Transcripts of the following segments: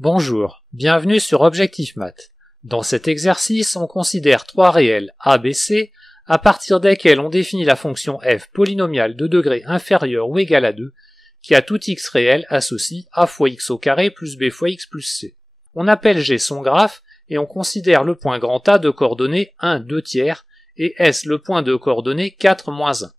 Bonjour, bienvenue sur Objectif Math. Dans cet exercice, on considère trois réels a, b, c, à partir desquels on définit la fonction f polynomiale de degré inférieur ou égal à 2, qui a tout x réel associe a fois x au carré plus b fois x plus c. On appelle g son graphe et on considère le point grand A de coordonnées 1, 2 tiers et S le point de coordonnées 4, moins 1.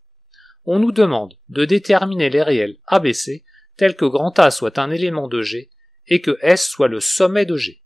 On nous demande de déterminer les réels ABC tels que grand A soit un élément de G et que S soit le sommet de G.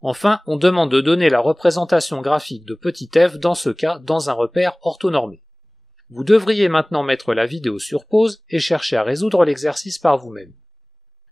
Enfin, on demande de donner la représentation graphique de petit f dans ce cas dans un repère orthonormé. Vous devriez maintenant mettre la vidéo sur pause et chercher à résoudre l'exercice par vous-même.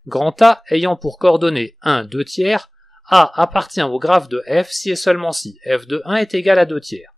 Grand A ayant pour coordonnées 1, 2 tiers, A appartient au graphe de f si et seulement si f de 1 est égal à 2 tiers.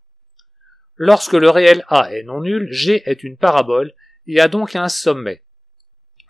Lorsque le réel A est non nul, G est une parabole et a donc un sommet.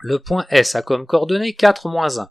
Le point S a comme coordonnée 4 moins 1.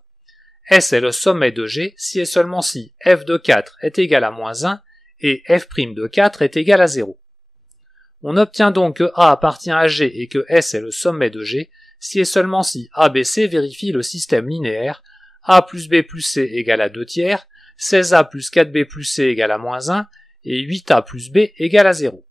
S est le sommet de G si et seulement si f de 4 est égal à moins 1 et f' de 4 est égal à 0. On obtient donc que A appartient à G et que S est le sommet de G si et seulement si ABC vérifie le système linéaire A plus B plus C égale à 2 tiers, 16A plus 4B plus C égale à moins 1 et 8A plus B égale à 0.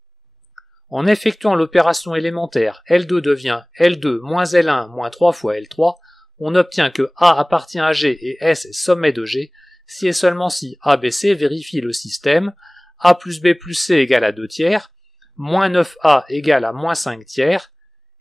En effectuant l'opération élémentaire, L2 devient L2 moins L1 moins 3 fois L3, on obtient que A appartient à G et S est sommet de G, si et seulement si ABC vérifie le système A plus B plus C égale à 2 tiers, moins 9A égale à moins 5 tiers,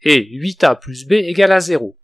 et 8A plus B égale à 0.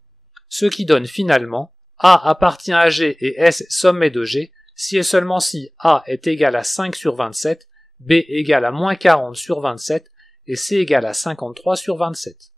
Ce qui donne finalement A appartient à G et S sommet de G, si et seulement si A est égal à 5 sur 27, B égale à moins 40 sur 27, et C égale à 53 sur 27.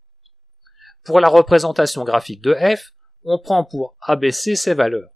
Pour la représentation graphique de f, on prend pour ABC ses valeurs.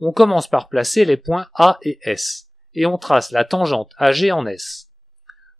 On commence par placer les points A et S, et on trace la tangente AG en S.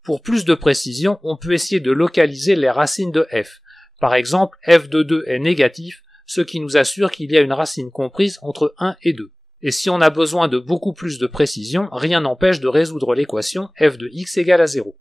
Pour plus de précision, on peut essayer de localiser les racines de f. Par exemple, f de 2 est négatif, ce qui nous assure qu'il y a une racine comprise entre 1 et 2. Et si on a besoin de beaucoup plus de précision, rien n'empêche de résoudre l'équation f de x égale à 0.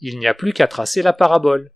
Il n'y a plus qu'à tracer la parabole.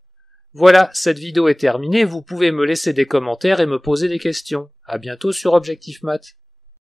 Voilà, cette vidéo est terminée, vous pouvez me laisser des commentaires et me poser des questions. À bientôt sur Objectif Math.